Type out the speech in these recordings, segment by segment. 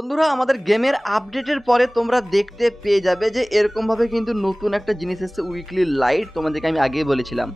বন্ধুরা, আমাদের গেমের আপডেটের পরে তোমরা দেখতে পেয়ে যাবে যে এরকমভাবে কিন্তু নতুন একটা জিনিস এসেছে উইকলি লাইট তোমাদেরকে আমি আগেই বলেছিলাম।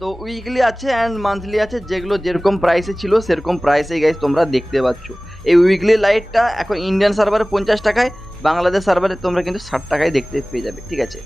তো উইকলি আছে অ্যান্ড মান্থলি আছে, যেগুলো যেরকম প্রাইসে ছিল, সেরকম প্রাইসে গাইজ তোমরা দেখতে পাচ্ছ। এই উইকলি লাইটটা এখন ইন্ডিয়ান সার্ভারে পঞ্চাশ টাকায়, বাংলাদেশ সার্ভারে তোমরা কিন্তু ষাট টাকায় দেখতে পেয়ে যাবে, ঠিক আছে?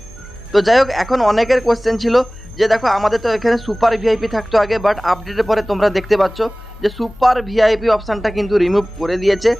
তো যাই হোক, এখন অনেকের কোয়েশ্চেন ছিল যে দেখো, আমাদের তো এখানে সুপার ভিআইপি থাকতো আগে বাট আপডেটের পরে তোমরা দেখতে পাচ্ছ যে সুপার ভিআইপি অপশানটা কিন্তু রিমুভ করে দিয়েছে।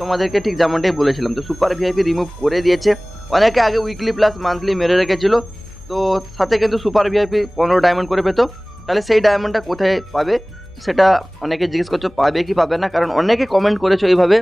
তোমাদেরকে ঠিক যেমনটাই বলেছিলাম, তো সুপার ভিআইপি রিমুভ করে দিয়েছে। অনেকে আগে উইকলি প্লাস মান্থলি মেরে রেখেছিল, তো সাথে কিন্তু সুপার ভিআইপি পনেরো ডায়মন্ড করে পেতো। তাহলে সেই ডায়মন্ডটা কোথায় পাবে? সেটা অনেকে জিজ্ঞেস করছ, পাবে কি পাবে না? কারণ অনেকে কমেন্ট করেছ এইভাবে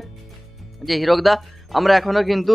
যে হিরকদা আমরা এখনও কিন্তু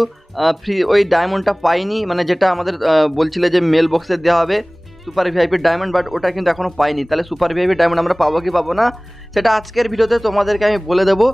ফ্রি ওই ডায়মন্ডটা পাইনি। মানে যেটা আমাদের বলছিলে যে মেল বক্সে দেওয়া হবে সুপার ভিআইপির ডায়মন্ড বাট ওটা কিন্তু এখনও পাইনি। তাহলে সুপার ভিআইপি ডায়মন্ড আমরা পাবো কি পাবো না? সেটা আজকের ভিডিওতে তোমাদেরকে আমি বলে দেবো।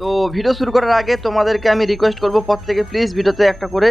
তো ভিডিও শুরু করার আগে তোমাদেরকে আমি রিকোয়েস্ট করব প্রত্যেকে প্লিজ ভিডিওতে একটা করে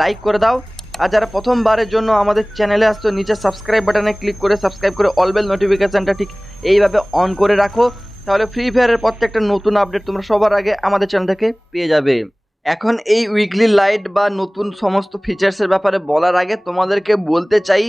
লাইক করে দাও। আর যারা প্রথমবারের জন্য আমাদের চ্যানেলে আসছো, নিচে সাবস্ক্রাইব বাটনে ক্লিক করে সাবস্ক্রাইব করে অলবেল নোটিফিকেশানটা ঠিক এইভাবে অন করে রাখো। তাহলে ফ্রি ফায়ারের প্রত্যেকটা নতুন আপডেট তোমরা সবার আগে আমাদের চ্যানেল থেকে পেয়ে যাবে। এখন এই উইকলি লাইট বা নতুন সমস্ত ফিচার্সের ব্যাপারে বলার আগে তোমাদেরকে বলতে চাই,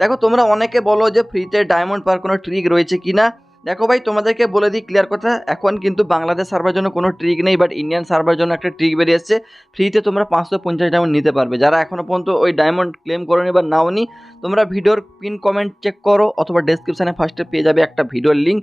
দেখো তোমরা অনেকে বলো যে ফ্রিতে ডায়মন্ড পার কোনো ট্রিক রয়েছে কি না দেখো ভাই, তোমাদেরকে বলে দিই ক্লিয়ার কথা, এখন কিন্তু বাংলাদেশ সার্ভার জন্য কোনো ট্রিক নেই বাট ইন্ডিয়ান সার্ভার জন্য একটা ট্রিক বেরিয়ে এসছে। ফ্রিতে তোমরা পাঁচশো পঞ্চাশ ডায়মন্ড নিতে পারবে। যারা এখনও পর্যন্ত ওই ডায়মন্ড ক্লেম করোনি বা নাওনি, তোমরা ভিডিওর পিন কমেন্ট চেক করো, অথবা ডেসক্রিপশানে ফার্স্টে পেয়ে যাবে একটা ভিডিওর লিঙ্ক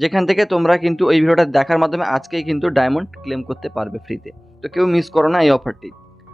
যেখান থেকে তোমরা কিন্তু এই ভিডিওটা দেখার মাধ্যমে আজকেই কিন্তু ডায়মন্ড ক্লেম করতে পারবে ফ্রিতে তো। কেউ মিস করো না এই অফারটি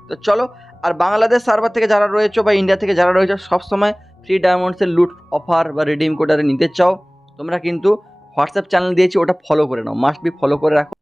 তো চলো, আর বাংলাদেশ সার্ভার থেকে যারা রয়েছে বা ইন্ডিয়া থেকে যারা রয়েছে, সবসময় ফ্রি ডায়মন্ডসের লুট অফার বা রিডিম কোডারে নিতে চাও। তোমরা কিন্তু হোয়াটসঅ্যাপ চ্যানেল দিয়েছি, ওটা ফলো করে নাও মাস্ট বি ফলো করে রাখো।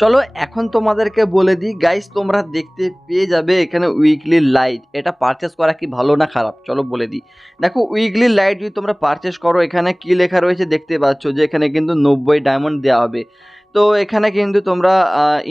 চলো, এখন তোমাদেরকে বলে দিই গাইস তোমরা দেখতে পেয়ে যাবে এখানে উইকলি লাইট এটা পারচেস করা কি ভালো না খারাপ? চলো বলে দিই। দেখো উইকলি লাইট যদি তোমরা পারচেস করো, এখানে কি লেখা রয়েছে দেখতে পাচ্ছ যে এখানে কিন্তু নব্বই ডায়মন্ড দেওয়া হবে। তো এখানে কিন্তু তোমরা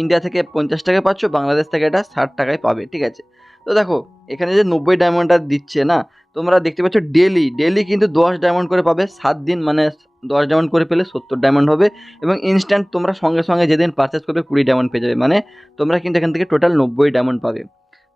ইন্ডিয়া থেকে পঞ্চাশ টাকায় পাচ্ছ বাংলাদেশ থেকে এটা ষাট টাকায় পাবে, ঠিক আছে? তো দেখো, এখানে যে নব্বই ডায়মন্ডটা দিচ্ছে না, তোমরা দেখতে পাচ্ছ ডেলি ডেলি কিন্তু দশ ডায়মন্ড করে পাবে, সাত দিন মানে দশ ডায়মন্ড করে পেলে সত্তর ডায়মন্ড হবে এবং ইনস্ট্যান্ট তোমরা সঙ্গে সঙ্গে যেদিন পারচেস করবে কুড়ি ডায়মন্ড পেয়ে যাবে মানে তোমরা কিন্তু এখান থেকে টোটাল নব্বই ডায়মন্ড পাবে।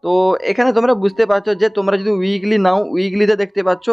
তো এখানে তোমরা বুঝতে পারছ যে তোমরা যদি উইকলি নাও উইকলিতে দেখতে পাচ্ছ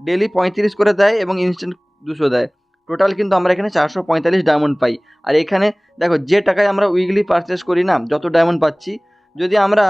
ডেলি পঁয়ত্রিশ করে দেয় এবং ইনস্ট্যান্ট দুশো দেয়। টোটাল কিন্তু আমরা এখানে চারশো পঁয়তাল্লিশ ডায়মন্ড পাই। আর এখানে দেখো, যে টাকায় আমরা উইকলি পারচেস করি না, যত ডায়মন্ড পাচ্ছি, যদি আমরা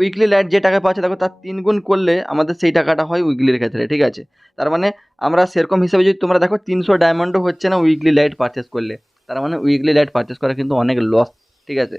উইকলি লাইট যে টাকা পাচ্ছে, দেখো তার তিন গুণ করলে আমাদের সেই টাকাটা হয় উইকলির ক্ষেত্রে, ঠিক আছে? তার মানে আমরা সেরকম হিসাবে যদি তোমরা দেখো, তিনশো ডায়মন্ডও হচ্ছে না উইকলি লাইট পারচেস করলে। তার মানে উইকলি লাইট পারচেস করা কিন্তু অনেক লস ঠিক আছে?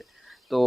তো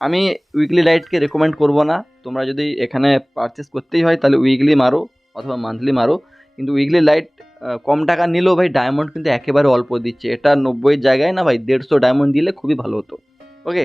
আমি উইকলি লাইটকে রেকমেন্ড করব না। তোমরা যদি এখানে পারচেস করতেই হয়, তাহলে উইকলি মারো অথবা মান্থলি মারো। কিন্তু উইকলি লাইট কম টাকা নিলেও ভাই ডায়মন্ড কিন্তু একেবারে অল্প দিচ্ছে। এটা নব্বই জায়গায় না ভাই, দেড়শো ডায়মন্ড দিলে খুবই ভালো হতো। ওকে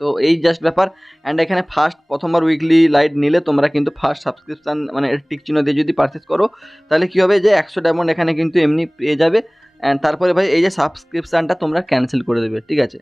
তো এই জাস্ট ব্যাপার। অ্যান্ড এখানে ফার্স্ট প্রথমবার উইকলি লাইট নিলে তোমরা কিন্তু ফার্স্ট সাবস্ক্রিপশান মানে টিক চিহ্ন দিয়ে যদি পারচেস করো, তাহলে কী হবে যে একশো ডায়মন্ড এখানে কিন্তু এমনি পেয়ে যাবে। অ্যান্ড তারপরে ভাই, এই যে সাবস্ক্রিপশানটা তোমরা ক্যান্সেল করে দেবে, ঠিক আছে?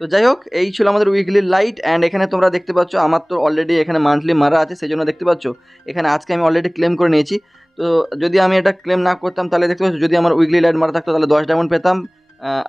তো যাই হোক, এই ছিল আমাদের উইকলি লাইট অ্যান্ড এখানে তোমরা দেখতে পাচ্ছ, আমার তো অলরেডি এখানে মান্থলি মারা আছে সেই জন্য দেখতে পাচ্ছ, এখানে আজকে আমি অলরেডি ক্লেম করে নিয়েছি। তো যদি আমি এটা ক্লেম না করতাম, তাহলে দেখতে পাচ্ছ, যদি আমার উইকলি লাইট মারা থাকতো, তাহলে দশ ডায়মন্ড পেতাম।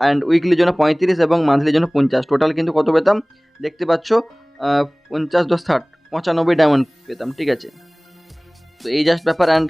অ্যান্ড উইকলির জন্য পঁয়ত্রিশ এবং মান্থলির জন্য পঞ্চাশ। টোটাল কিন্তু কত পেতাম? দেখতে পাচ্ছ পঞ্চাশ দশ ষাট পঁচানব্বই ডায়মন্ড পেতাম, ঠিক আছে? তো এই জাস্ট ব্যাপার অ্যান্ড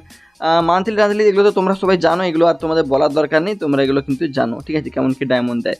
মান্থলি টান্থলি এগুলো তো তোমরা সবাই জানো, এগুলো আর তোমাদের বলার দরকার নেই, তোমরা এগুলো কিন্তু জানো, ঠিক আছে, কেমন কি ডায়মন্ড দেয়।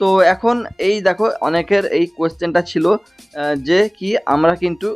তো এখন এই দেখো, অনেকের এই কোয়েশ্চেনটা ছিল যে কি আমরা কিন্তু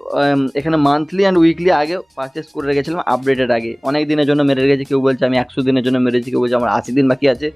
এখানে মান্থলি অ্যান্ড উইকলি আগে পারচেস করে রেখেছিলাম আপডেটের আগে। অনেক দিনের জন্য মেরে রেখেছি, কেউ বলছে আমি একশো দিনের জন্য মেরেছি, কেউ বলছে আমার আশি দিন বাকি আছে।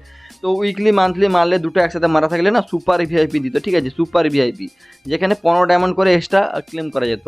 তো উইকলি মান্থলি মারলে দুটো একসাথে মারা থাকলে না সুপার ভিআইপি দিত, ঠিক আছে? সুপার ভিআইপি যেখানে পনেরো ডায়মন্ড করে এক্সট্রা ক্লেম করা যেত।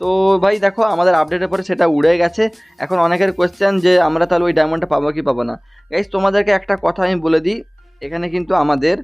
তো ভাই দেখো, আমাদের আপডেটের পরে সেটা উড়ে গেছে। এখন অনেকের কোয়েশ্চেন যে আমরা তাহলে ওই ডায়মন্ডটা পাবো কি পাবো না? গাইস তোমাদেরকে একটা কথা আমি বলে দিই, এখানে কিন্তু আমাদের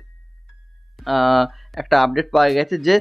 একটা আপডেট পাওয়া গেছে যে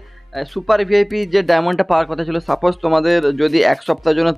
সুপার ভিআইপি যে ডায়মন্ডটা পাওয়ার কথা ছিল সাপোজ তোমাদের যদি এক সপ্তাহের জন্য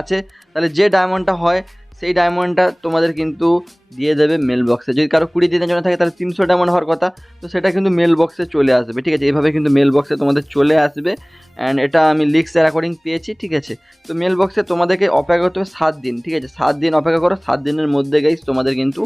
আছে, তাহলে যে ডায়মন্ডটা হয়, সেই ডায়মন্ডটা তোমাদের কিন্তু দিয়ে দেবে মেল বক্সে যদি কারও কুড়ি দিনের জন্য থাকে, তাহলে তিনশো ডায়মন্ড হওয়ার কথা। তো সেটা কিন্তু মেল বক্সে চলে আসবে, ঠিক আছে? এভাবে কিন্তু মেল বক্সে তোমাদের চলে আসবে। অ্যান্ড এটা আমি লিক্সের অ্যাকর্ডিং পেয়েছি, ঠিক আছে? তো মেল বক্সে তোমাদেরকে অপেক্ষা করতে হবে সাত দিন, ঠিক আছে? সাত দিন অপেক্ষা করো, সাত দিনের মধ্যে গাইস তোমাদের কিন্তু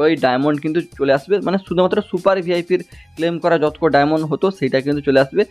ওই ডায়মন্ড কিন্তু চলে আসবে। মানে শুধুমাত্র সুপার ভিআইপির ক্লেম করা যত ডায়মন্ড হতো, সেটা কিন্তু চলে আসবে।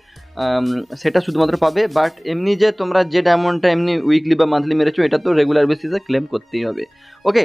সেটা শুধুমাত্র পাবে। বাট এমনি যে তোমরা যে ডায়মন্ডটা এমনি উইকলি বা মান্থলি মেরেছো, এটা তো রেগুলার বেসিসে ক্লেম করতেই হবে। ওকে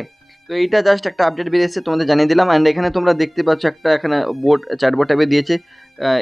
তো এইটা জাস্ট একটা আপডেট বেরিয়েছে তোমাদের জানিয়ে দিলাম। অ্যান্ড এখানে তোমরা দেখতে পাচ্ছ একটা এখানে বোর্ড চ্যাটবোর্ড টাইপে দিয়েছে।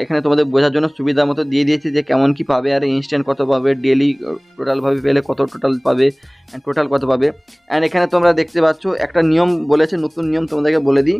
এখানে তোমাদের বোঝার জন্য সুবিধা মতো দিয়ে দিয়েছে যে কেমন কি পাবে, আর ইনস্ট্যান্ট কত পাবে ডেলি টোটালভাবে পেলে কত টোটাল পাবে অ্যান্ড টোটাল কত পাবে। অ্যান্ড এখানে তোমরা দেখতে পাচ্ছ একটা নিয়ম বলেছে, নতুন নিয়ম তোমাদেরকে বলে দিই।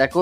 দেখো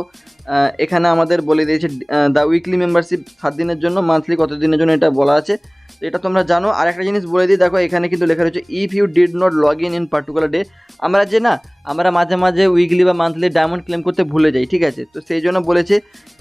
এখানে আমাদের বলে দিয়েছে দ্য উইকলি মেম্বারশিপ সাত দিনের জন্য মান্থলি কত দিনের জন্য এটা বলা আছে। তো এটা তোমরা জানো। আর একটা জিনিস বলে দিই, দেখো, এখানে কিন্তু লেখা রয়েছে if you did not log in in particular day আমরা যে না, আমরা মাঝে মাঝে উইকলি বা মান্থলি ডায়মন্ড ক্লেম করতে ভুলে যাই, ঠিক আছে? তো সেই জন্য বলেছে,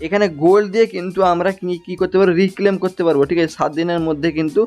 এখানে গোল্ড দিয়ে কিন্তু আমরা কি, কী করতে পারব? রিক্লেম করতে পারব, ঠিক আছে? সাত দিনের মধ্যে কিন্তু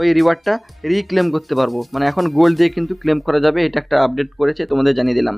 ওই রিওয়ার্ডটা রিক্লেম করতে পারব। মানে এখন গোল্ড দিয়ে কিন্তু ক্লেম করা যাবে, এটা একটা আপডেট করেছে, তোমাদের জানিয়ে দিলাম।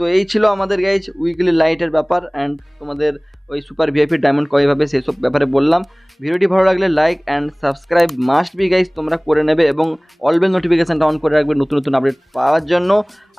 তো এই ছিল আমাদের গাইজ উইকলি লাইটের ব্যাপার অ্যান্ড তোমাদের ওই সুপার ভিআইপি ডায়মন্ড কয়ভাবে সেসব ব্যাপারে বললাম। ভিডিওটি ভালো লাগলে like and subscribe must be guys তোমরা করে নেবে এবং অলবেল নোটিফিকেশানটা অন করে রাখবে নতুন নতুন আপডেট পাওয়ার জন্য।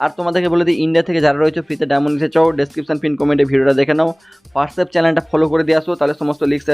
আর তোমাদেরকে বলে দিই ইন্ডিয়া থেকে যারা রয়েছে ফ্রিতে ডায়মন্ড নিতে চাও ডেসক্রিপশন পিন কমেন্টে ভিডিওটা দেখে নাও। হোয়াটসঅ্যাপ চ্যানেলটা ফলো করে দিয়ে আসো, তাহলে সমস্ত লিক্স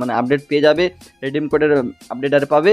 মানে আপডেট পেয়ে যাবে। রেডিম কোডের আপডেট আর পাবে।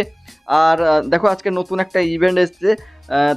আর দেখো আজকে নতুন একটা ইভেন্ট এসছে।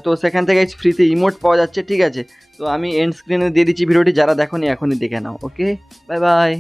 তো সেখান থেকে ফ্রিতে ইমোট পাওয়া যাচ্ছে, ঠিক আছে? তো আমি এন্ড স্ক্রিনে দিয়ে দিচ্ছি ভিডিওটি, যারা দেখো নি এখনই দেখে নাও ওকে বাই বাই